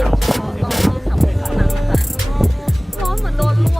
เขาเสื้อนหเย็นนาวร้อนร้อนมากค่ะผมข้างหลังนะคะร้อนเหมือนโดนลวก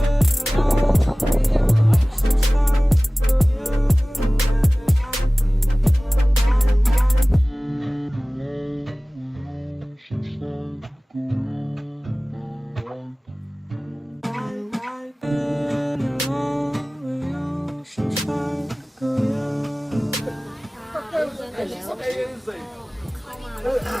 อะ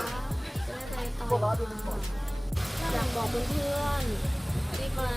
อยากบอกเพื่อนๆที่มา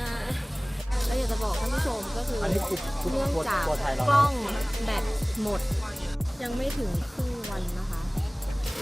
แล้วอยากจะบอกท่านผู้ชมก็คือเนื่องจากรกล้องแบตหมด ยังไม่ถึงครึ่งวันนะคะ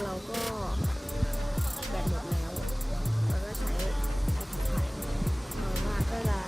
เราก็แบตหมดแล้วเราก็ใช้ไอแพดถ่ายเอาว่าก็จะ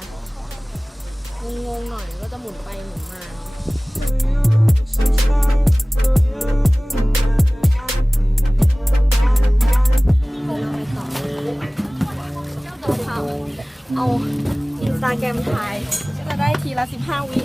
งงๆหน่อยก็จะหมุนไปหมุนมา เดี๋ยวเราไปต่อเอาเอาอินสตาแกรมถ่ายก็จะได้ทีละ 15 วิ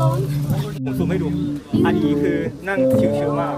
ร้อนผมซูมให้ดู อันนี้คือนั่งชิวๆมาก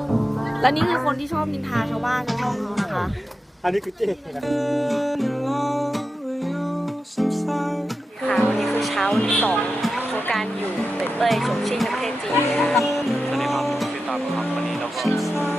และนี่คือคนที่ชอบนินทาชาวบ้านชาวช่องเขานะคะ อันนี้คือเจ๊นะค่ะวันนี้คือเช้าวันที่สองของการอยู่ เต้ยเต้ยฉงชิ่งในประเทศจีนนะคะสวัสดีครับชื่อตามครับวันนี้เราก็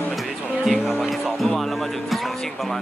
มาอยู่ที่ชงชิ่งครับวันที่สองเมื่อวานเรามาถึงที่ชงชิ่งประมาณ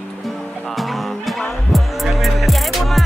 อ่าอย่าให้พูดมาก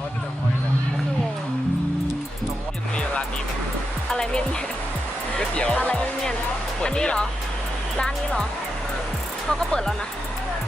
เขาจะเป็นคอยเลยคืองงตรงว่ามีร้านนี้มันอะไรเมียนเมียนก๋วยเตี๋ยวอะไรเมียนเมียนเปิดอันหรือนี้ยังเหรอ ร้านนี้เหรอ เขาก็เปิดแล้วนะ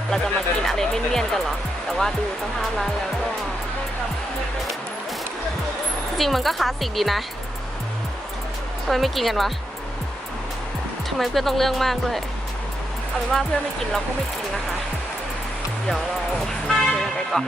เราจะมากินอะไรเมียนเมียนๆกันเหรอ แต่ว่าดูสภาพร้านแล้วก็ จริงๆมันก็คลาสสิกดีนะทำไมไม่กินกันวะทำไมเพื่อนต้องเรื่องมากด้วย เอาเป็นว่าเพื่อนไม่กินเราก็ไม่กินนะคะ เดี๋ยวเราเดินไป ก่อน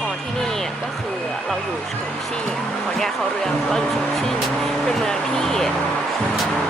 อ๋อที่นี่ก็คือเราอยู่ฉงชิ่งขออนุญาตเขาเรืองเราอยู่ฉงชิ่งเป็นเมืองที่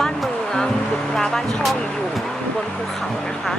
บ้านเมืองบุตราบ้านช่องอยู่บนภูเขานะคะ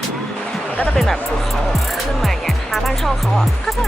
มันก็จะเป็นแบบภูเขาขึ้นมาอย่างเงี้ยหาบ้านช่องเขาอะก็จะ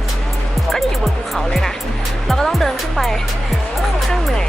ก็จะอยู่บนภูเขาเลยนะ เราก็ต้องเดินขึ้นไปค่อนข้างเหนื่อย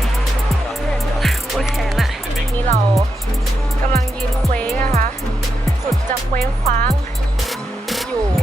ปวดแขนอะนี่เรากำลังยืนเคว้งนะคะ สุดจะเคว้งคว้าง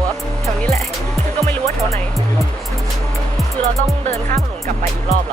วแถวนี้แหละ คือก็ไม่รู้ว่าแถวไหน คือเราต้องเดินข้ามถนนกลับไปอีกรอบหรอ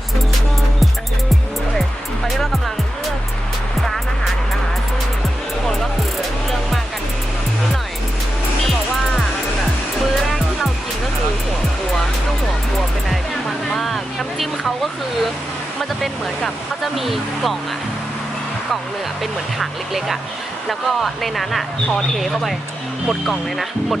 ล่องเลยนะ หมด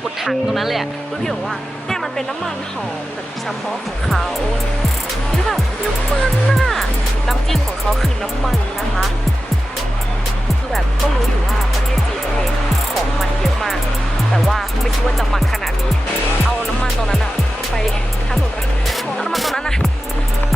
หมดถังตรงนั้นเลยอะรุ่นพี่บอกว่าเนี่ยมันเป็นน้ำมันหอมแบบเฉพาะของเขาคือแบบน้ำมันน่ะน้ำจิ้มของเขาคือน้ำมันนะคะ คือแบบก็รู้อยู่ว่าประเทศจีนเองของมันเยอะมาก แต่ว่าไม่คิดว่าจะมันขนาดนี้ เอาน้ำมันตรงนั้นอะไปทำหนูกันเอาน้ำมันตรงนั้นอะ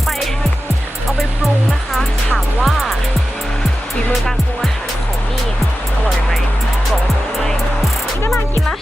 ไปเอาไปปรุงนะคะ ถามว่าฝีมือการปรุงอาหารของนี่อร่อยไหม นี่ก็น่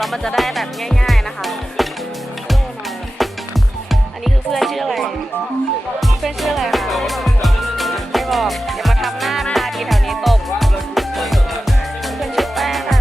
แล้วมันจะได้แบบง่าย ๆนะคะ อันนี้คือเพื่อนชื่ออะไร เพื่อนชื่ออะไรคะไม่บอกอย่ามาทำหน้าหน้าทีแถวนี้ตกเพื่อนชื่อแป้งอะ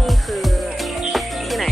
นี่คือที่ไหน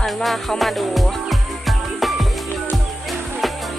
อันว่าเขามาดู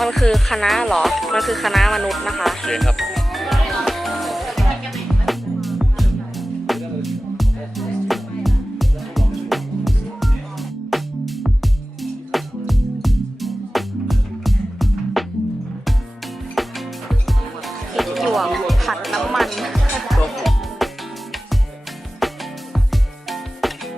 มันคือคณะเหรอ มันคือคณะมนุษย์นะคะ เรียนครับ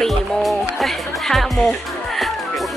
สี่โมงห้าโมง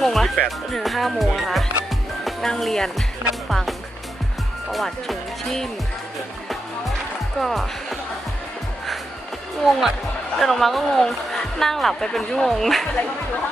งงละหนึ่งห้าโมงนะคะ นั่งเรียนนั่งฟัง ประวัติชงชิมก็งงอะเดินออกมาก็งง นั่งหลับไปเป็นชั่วโมง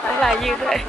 น้ำลายยืดเลย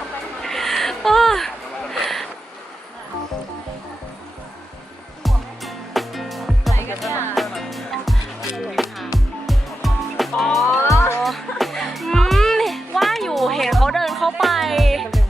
เห็นเขาเดินเข้าไป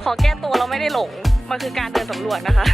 ขอแก้ตัวเราไม่ได้หลง มันคือการเดินสำรวจนะคะ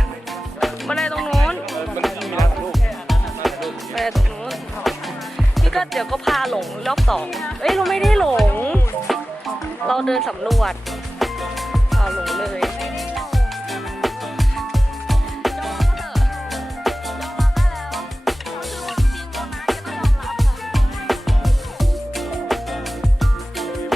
บันไดตรงนู้นมันมีนะลูกไปตรงนู้นนี่ก็เดี๋ยวก็พาหลงรอบสองเอ้ยเราไม่ได้หลง เราเดินสำรวจพาหลงเลย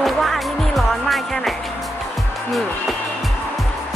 ดูว่าที่นี่ร้อนมากแค่ไหนอืม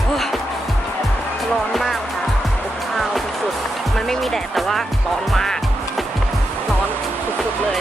โอ้ยร้อนมากค่ะอบอ้าวสุดๆ มันไม่มีแดดแต่ว่าร้อนมาก ร้อนสุดๆเลย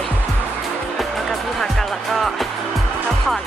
แล้วก็ที่พักกันแล้วก็พักผ่อน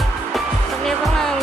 สักนิดสักหนึ่ง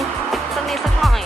สักนิดสักหน่อย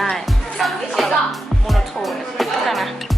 ได้ โมโนโทนเข้าใจไหม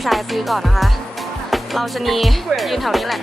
ผู้ชายซื้อก่อนนะคะ เราจะนียืนแถวนี้แหละ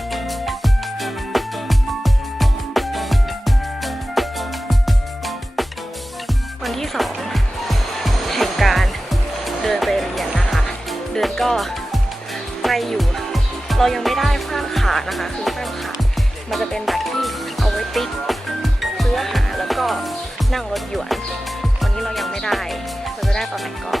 เรา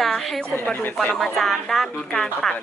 จะให้คุณมาดูปรมาจารย์ด้านการตัด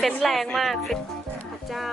เซนส์แรงมากพระเจ้า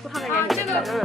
พูดทำยังไงถึงจะแบบนั้นวะ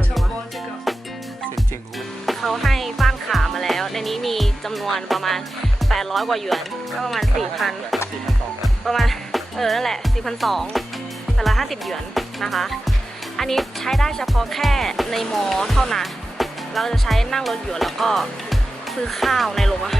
เสียงจริงกูเขาให้ฟ้านขามาแล้ว ในนี้มีจำนวนประมาณ 800 กว่าหยวน ก็ประมาณ 4,000สี่พันสองประมาณ เออ นั่นแหละ 4,200 850 หยวนนะคะ อันนี้ใช้ได้เฉพาะแค่ในมอเท่านั้น เราจะใช้นั่งรถหยวนแล้วก็ซื้อข้าวในโรงอาห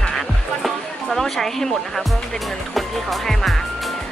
าร เราต้องใช้ให้หมดนะคะเพราะมันเป็นเงินทุนที่เขาให้มา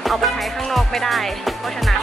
เอาไปใช้ข้างนอกไม่ได้ เพราะฉะนั้น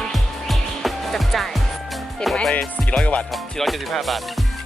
จับจ่ายเห็นหมไหดมไป 400 กว่าบาทครับ 475 บาท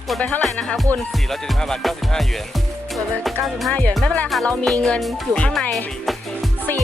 หมดไปเท่าไหร่นะคะคุณ475 บาท 95หยวนหมดไป95หยวนไม่เป็นไรค่ะ เรามีเงินอยู่ข้างใน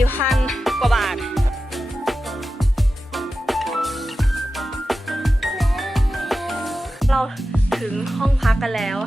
4,000 กว่าบาท เราถึงห้องพักกันแล้ว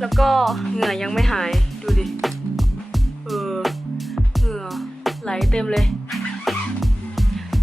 แล้วก็เหงื่อยังไม่หาย ดูดิ เต็มเลย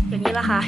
อย่างนี้ละค่ะ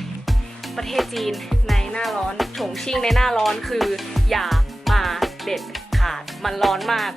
ประเทศจีนในหน้าร้อน ถงชิ่งในหน้าร้อนคือ อย่ามาเด็ดขาด มันร้อนมาก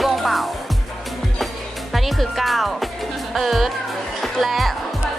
จีกงเป่า และนี่คือก้าวเอิร์ธและ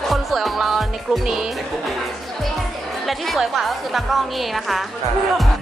คนสวยของเราในกลุ่มนี้ และที่สวยกว่าก็คือตากล้องนี่เองนะคะต